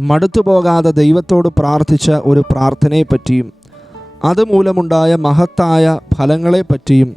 മടുത്തു പോകാതെ ദൈവത്തോട് പ്രാർത്ഥിച്ച ഒരു പ്രാർത്ഥനയെപ്പറ്റിയും അതുമൂലമുണ്ടായ മഹത്തായ ഫലങ്ങളെപ്പറ്റിയും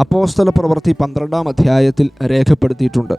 അപ്പോസ്തല പ്രവൃത്തി പന്ത്രണ്ടാം അധ്യായത്തിൽ രേഖപ്പെടുത്തിയിട്ടുണ്ട്.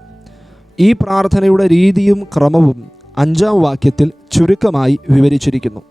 ഈ പ്രാർത്ഥനയുടെ രീതിയും ക്രമവും അഞ്ചാം വാക്യത്തിൽ ചുരുക്കമായി വിവരിച്ചിരിക്കുന്നു.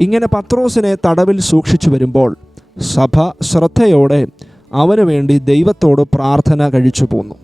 ഇങ്ങനെ പത്രോസിനെ തടവിൽ സൂക്ഷിച്ചു വരുമ്പോൾ സഭ ശ്രദ്ധയോടെ അവനു വേണ്ടി ദൈവത്തോട് പ്രാർത്ഥന കഴിച്ചു പോന്നു.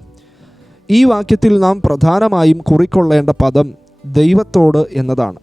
ഈ വാക്യത്തിൽ നാം പ്രധാനമായും കുറിക്കൊള്ളേണ്ട പദം ദൈവത്തോട് എന്നതാണ്.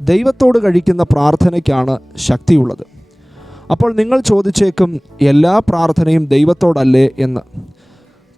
ദൈവത്തോട് കഴിക്കുന്ന പ്രാർത്ഥനയ്ക്കാണ് ശക്തിയുള്ളത്. അപ്പോൾ നിങ്ങൾ ചോദിച്ചേക്കും എല്ലാ പ്രാർത്ഥനയും ദൈവത്തോടല്ലേ എന്ന്.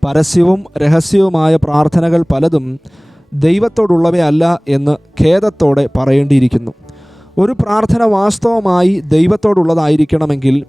പരസ്യവും രഹസ്യവുമായ പ്രാർത്ഥനകൾ പലതും ദൈവത്തോടുള്ളവയല്ല എന്ന് ഖേദത്തോടെ പറയേണ്ടിയിരിക്കുന്നു. ഒരു പ്രാർത്ഥന വാസ്തവമായി ദൈവത്തോടുള്ളതായിരിക്കണമെങ്കിൽ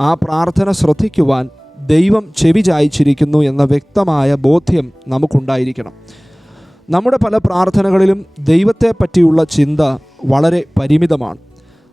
ആ പ്രാർത്ഥന ശ്രദ്ധിക്കുവാൻ ദൈവം ചെവി ചായ്ച്ചിരിക്കുന്നു എന്ന വ്യക്തമായ ബോധ്യം നമുക്കുണ്ടായിരിക്കണം. നമ്മുടെ പല പ്രാർത്ഥനകളിലും ദൈവത്തെ പറ്റിയുള്ള ചിന്ത വളരെ പരിമിതമാണ്.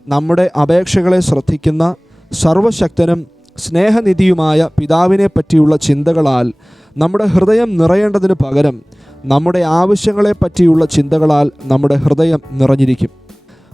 നമ്മുടെ അപേക്ഷകളെ ശ്രദ്ധിക്കുന്ന സർവശക്തനും സ്നേഹനിധിയുമായ പിതാവിനെ പറ്റിയുള്ള ചിന്തകളാൽ നമ്മുടെ ഹൃദയം നിറയേണ്ടതിന് പകരം നമ്മുടെ ആവശ്യങ്ങളെ പറ്റിയുള്ള ചിന്തകളാൽ നമ്മുടെ ഹൃദയം നിറഞ്ഞിരിക്കും.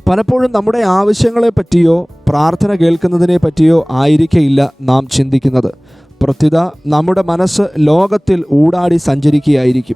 പലപ്പോഴും നമ്മുടെ ആവശ്യങ്ങളെ പറ്റിയോ പ്രാർത്ഥന കേൾക്കുന്നതിനെ പറ്റിയോ ആയിരിക്കയില്ല നാം ചിന്തിക്കുന്നത്. പ്രത്യുത നമ്മുടെ മനസ്സ് ലോകത്തിൽ ഊടാടി സഞ്ചരിക്കുകയായിരിക്കും.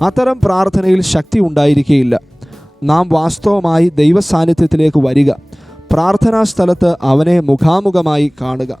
അത്തരം പ്രാർത്ഥനയിൽ ശക്തി ഉണ്ടായിരിക്കുകയില്ല നാം വാസ്തവമായി ദൈവസാന്നിധ്യത്തിലേക്ക് വരിക. പ്രാർത്ഥനാ സ്ഥലത്ത് അവനെ മുഖാമുഖമായി കാണുക.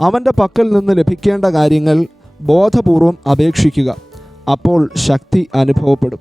അവന്റെ പക്കൽ നിന്ന് ലഭിക്കേണ്ട കാര്യങ്ങൾ ബോധപൂർവം അപേക്ഷിക്കുക. അപ്പോൾ ശക്തി അനുഭവപ്പെടും.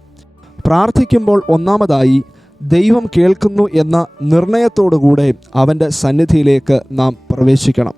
പ്രാർത്ഥിക്കുമ്പോൾ ഒന്നാമതായി ദൈവം കേൾക്കുന്നു എന്ന നിർണയത്തോടുകൂടെ അവന്റെ സന്നിധിയിലേക്ക് നാം പ്രവേശിക്കണം.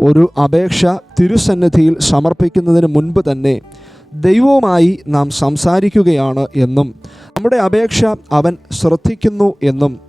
ഒരു അപേക്ഷ തിരുസന്നിധിയിൽ സമർപ്പിക്കുന്നതിന് മുൻപ് തന്നെ ദൈവവുമായി നാം സംസാരിക്കുകയാണ് എന്നും നമ്മുടെ അപേക്ഷ അവൻ ശ്രദ്ധിക്കുന്നു എന്നും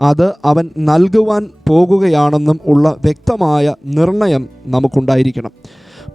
അത് അവൻ നൽകുവാൻ പോകുകയാണെന്നും ഉള്ള വ്യക്തമായ നിർണയം നമുക്കുണ്ടായിരിക്കണം.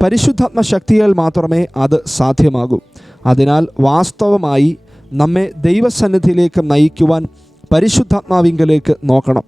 പരിശുദ്ധാത്മ ശക്തിയാൽ മാത്രമേ അത് സാധ്യമാകൂ. അതിനാൽ വാസ്തവമായി നമ്മെ ദൈവസന്നിധിയിലേക്ക് നയിക്കുവാൻ പരിശുദ്ധാത്മാവിങ്കലേക്ക് നോക്കണം.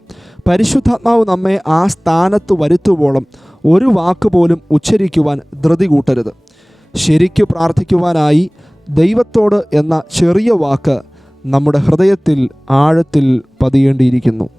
പരിശുദ്ധാത്മാവ് നമ്മെ ആ സ്ഥാനത്ത് വരുത്തുവോളം ഒരു വാക്കുപോലും ഉച്ചരിക്കുവാൻ ധൃതി കൂട്ടരുത് ശരിക്കു പ്രാർത്ഥിക്കുവാനായി ദൈവത്തോട് എന്ന ചെറിയ വാക്ക് നമ്മുടെ ഹൃദയത്തിൽ ആഴത്തിൽ പതിയേണ്ടിയിരിക്കുന്നു.